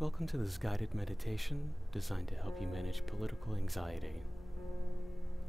Welcome to this guided meditation designed to help you manage political anxiety.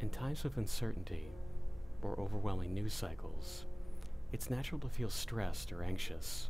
In times of uncertainty or overwhelming news cycles, it's natural to feel stressed or anxious.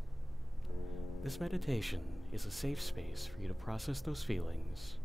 This meditation is a safe space for you to process those feelings,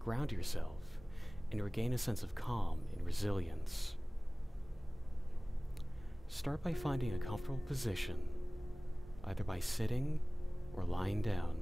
ground yourself, and regain a sense of calm and resilience. Start by finding a comfortable position, either by sitting or lying down.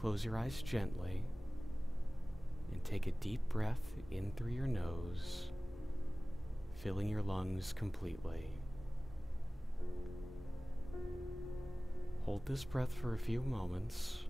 Close your eyes gently and take a deep breath in through your nose, filling your lungs completely. Hold this breath for a few moments,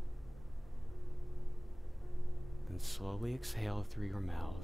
then slowly exhale through your mouth,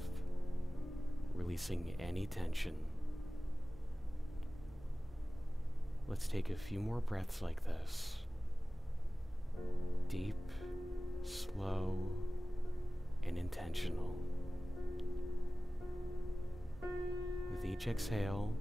releasing any tension. Let's take a few more breaths like this. Deep slow, and intentional. With each exhale,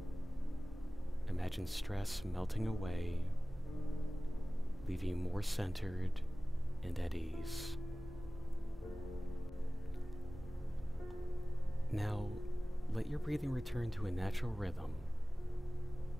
imagine stress melting away, leaving you more centered and at ease. Now, let your breathing return to a natural rhythm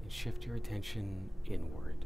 and shift your attention inward.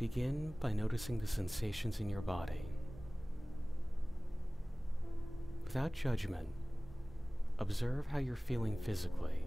Begin by noticing the sensations in your body. Without judgment, observe how you're feeling physically.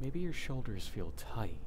Maybe your shoulders feel tight,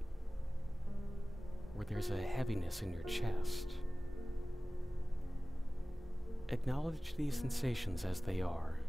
or there's a heaviness in your chest. Acknowledge these sensations as they are,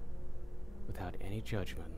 without any judgment.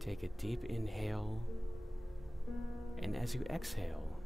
Take a deep inhale, and as you exhale,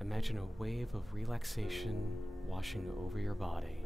imagine a wave of relaxation washing over your body.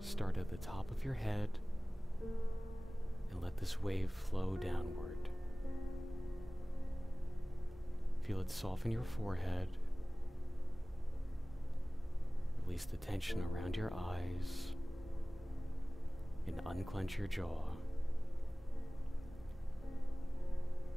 Start at the top of your head and let this wave flow downward. Feel it soften your forehead. Release the tension around your eyes and unclench your jaw.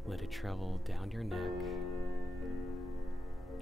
Let it travel down your neck,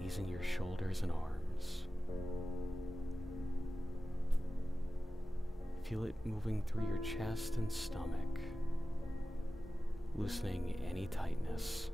easing your shoulders and arms. Feel it moving through your chest and stomach, loosening any tightness.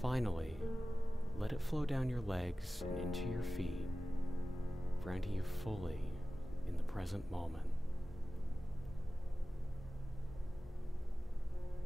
Finally, let it flow down your legs and into your feet, grounding you fully in the present moment.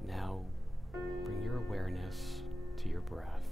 Now, bring your awareness to your breath.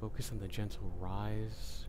Focus on the gentle rise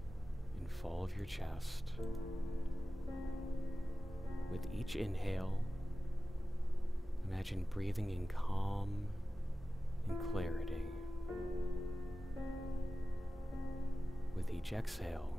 and fall of your chest. With each inhale, imagine breathing in calm and clarity. With each exhale,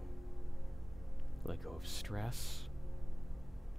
let go of stress,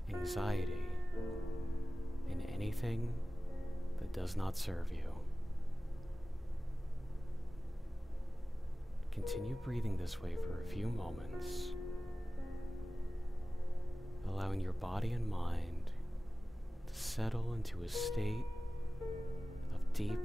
anxiety, and anything that does not serve you. Continue breathing this way for a few moments, allowing your body and mind to settle into a state of deep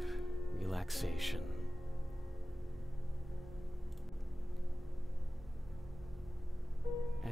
relaxation.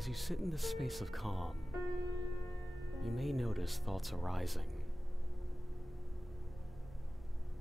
As you sit in this space of calm, you may notice thoughts arising.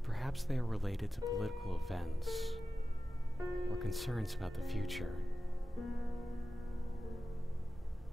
Perhaps they are related to political events or concerns about the future.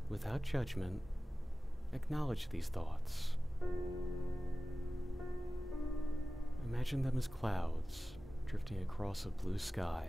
Without judgment, acknowledge these thoughts. Imagine them as clouds drifting across a blue sky.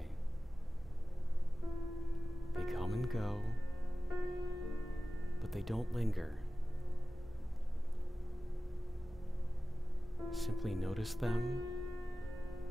They come and go but they don't linger. Simply notice them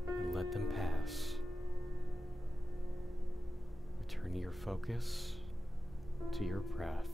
and let them pass. Return your focus to your breath.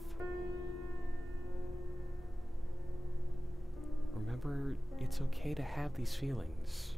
Remember, it's okay to have these feelings.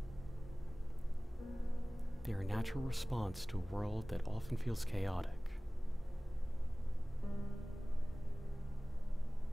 They are a natural response to a world that often feels chaotic.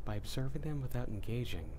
By observing them without engaging,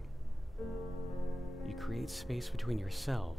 you create space between yourself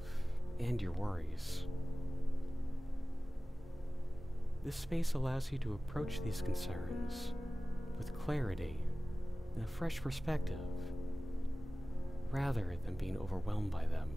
and your worries. This space allows you to approach these concerns with clarity and a fresh perspective, rather than being overwhelmed by them.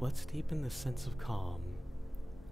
Let's deepen the sense of calm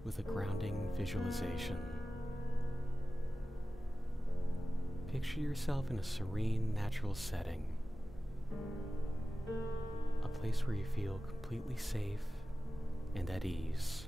with a grounding visualization. Picture yourself in a serene, natural setting. A place where you feel completely safe and at ease.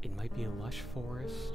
It might be a lush forest,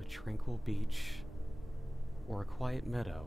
a tranquil beach, or a quiet meadow.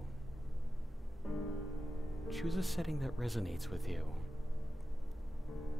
Choose a setting that resonates with you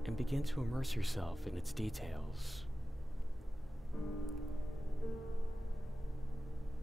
and begin to immerse yourself in its details.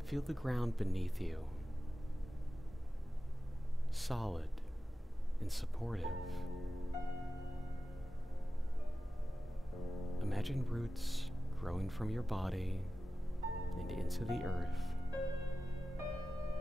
Feel the ground beneath you, solid and supportive. Imagine roots growing from your body and into the earth,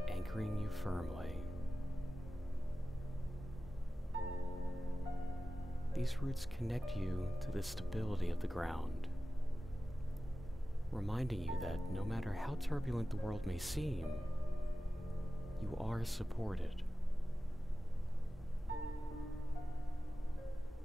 anchoring you firmly. These roots connect you to the stability of the ground, reminding you that no matter how turbulent the world may seem, you are supported.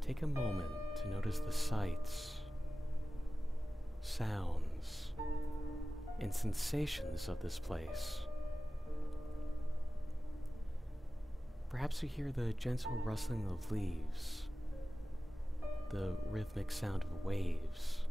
Take a moment to notice the sights, sounds, and sensations of this place. Perhaps you hear the gentle rustling of leaves the rhythmic sound of waves,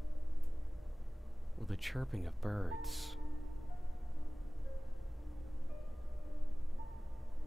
or the chirping of birds.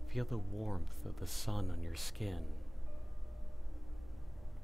Feel the warmth of the sun on your skin,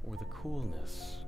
or the coolness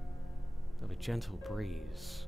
of a gentle breeze.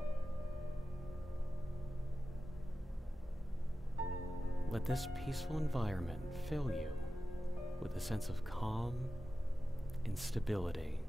Let this peaceful environment fill you with a sense of calm and stability.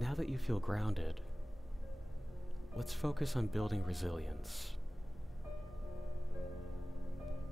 Now that you feel grounded, let's focus on building resilience.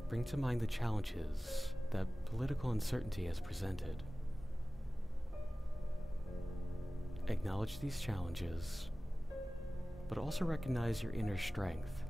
Bring to mind the challenges that political uncertainty has presented. Acknowledge these challenges, but also recognize your inner strength.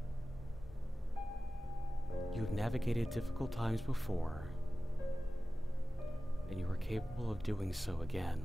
You have navigated difficult times before, and you are capable of doing so again.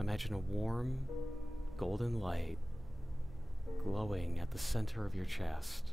Imagine a warm, golden light glowing at the center of your chest.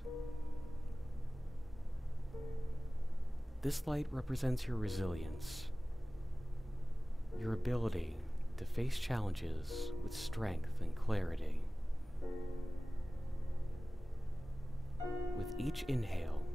This light represents your resilience, your ability to face challenges with strength and clarity. With each inhale,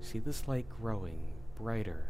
see this light growing brighter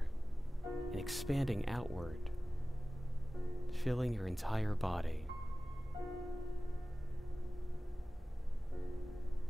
and expanding outward filling your entire body.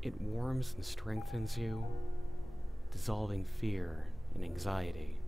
It warms and strengthens you, dissolving fear and anxiety.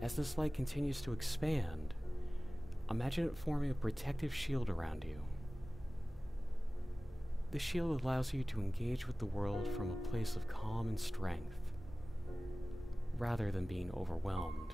As this light continues to expand, imagine it forming a protective shield around you. This shield allows you to engage with the world from a place of calm and strength, rather than being overwhelmed.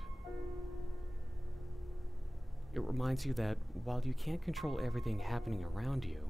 It reminds you that while you can't control everything happening around you,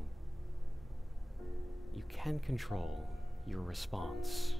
you can control your response.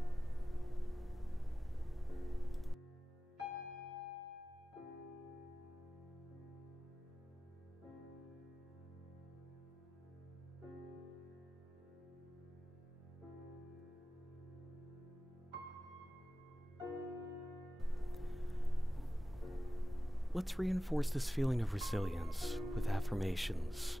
Let's reinforce this feeling of resilience with affirmations.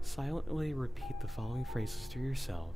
Silently repeat the following phrases to yourself,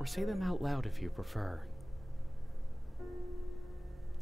or say them out loud if you prefer.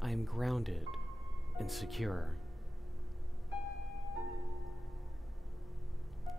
I am grounded and secure.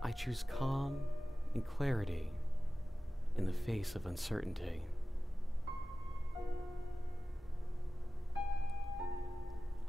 I choose calm and clarity in the face of uncertainty.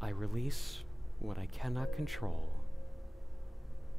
I release what I cannot control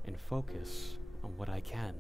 and focus on what I can.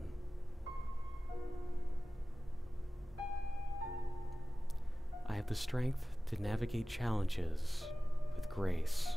I have the strength to navigate challenges with grace.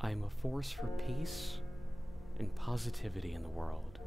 I am a force for peace and positivity in the world.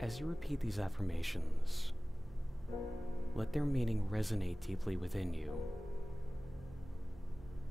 As you repeat these affirmations, let their meaning resonate deeply within you.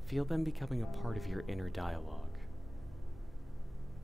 Feel them becoming a part of your inner dialogue,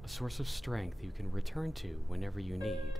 a source of strength you can return to whenever you need.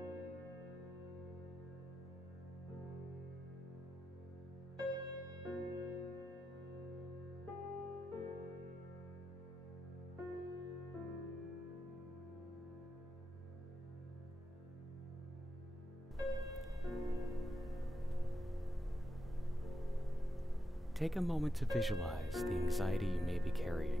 Take a moment to visualize the anxiety you may be carrying.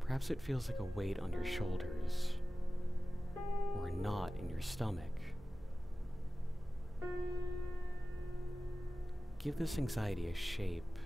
Perhaps it feels like a weight on your shoulders or a knot in your stomach. Give this anxiety a shape,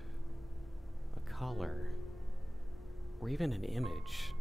a color, or even an image.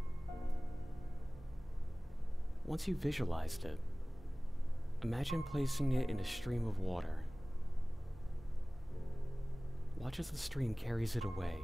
Once you've visualized it, imagine placing it in a stream of water. Watch as the stream carries it away,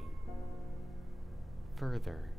further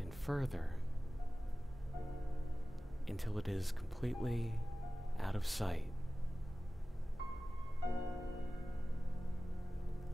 and further, until it is completely out of sight.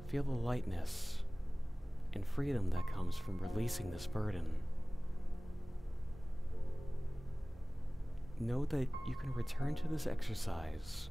Feel the lightness and freedom that comes from releasing this burden. Know that you can return to this exercise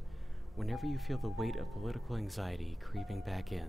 whenever you feel the weight of political anxiety creeping back in.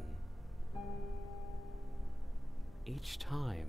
Each time,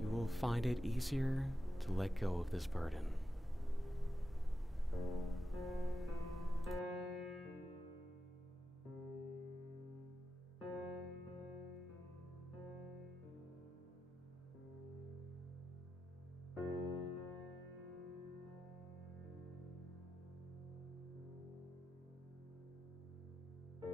you will find it easier to let go of this burden.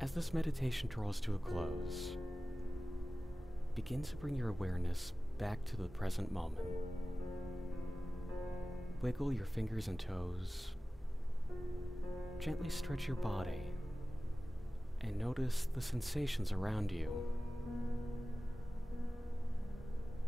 As this meditation draws to a close, begin to bring your awareness back to the present moment. Wiggle your fingers and toes. Gently stretch your body and notice the sensations around you.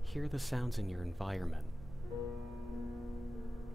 Hear the sounds in your environment.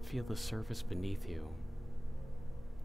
Feel the surface beneath you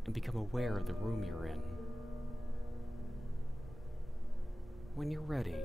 and become aware of the room you're in. When you're ready,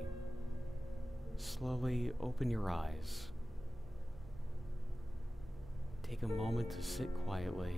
slowly open your eyes. Take a moment to sit quietly,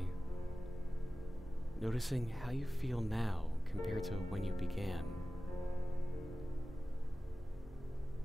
noticing how you feel now compared to when you began.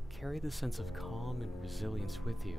Carry the sense of calm and resilience with you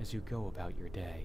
as you go about your day.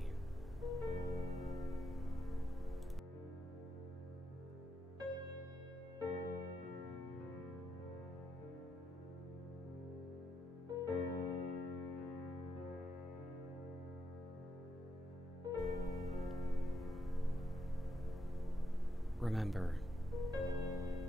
Remember,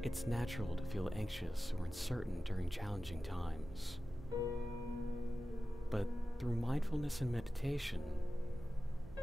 it's natural to feel anxious or uncertain during challenging times. But through mindfulness and meditation,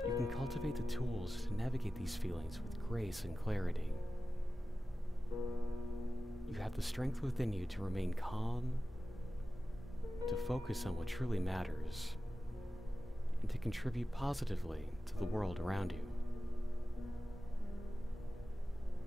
you can cultivate the tools to navigate these feelings with grace and clarity. You have the strength within you to remain calm, to focus on what truly matters, and to contribute positively to the world around you.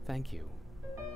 Thank you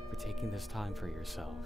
for taking this time for yourself.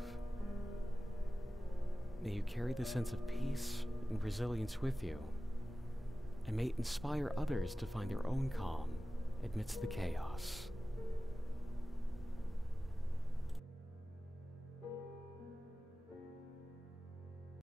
May you carry the sense of peace and resilience with you and may it inspire others to find their own calm amidst the chaos.